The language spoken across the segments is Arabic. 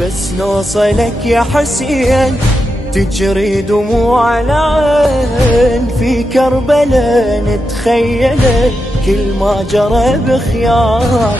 بس نوصلك يا حسين تجري دموع العين. في كربلاء نتخيلك كل ما جرى بخيانة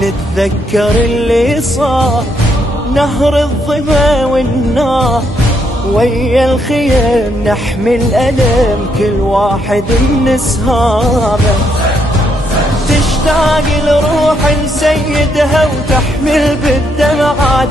نتذكر اللي صار نهر الظما والنار. ويا الخيم نحمل ألم كل واحد من سهامه تشتاق لروح لسيدها وتحمل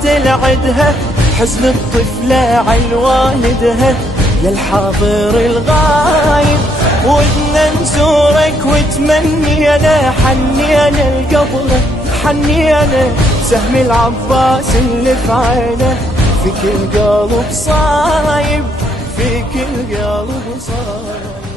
العدها حزن الطفلة عن والدها يا الحاضر الغايب ودنا نزورك وتمني أنا حني أنا القبر. حني أنا سهم العباس اللي في عينه. في كل قلب صايب في كل قلب صايب.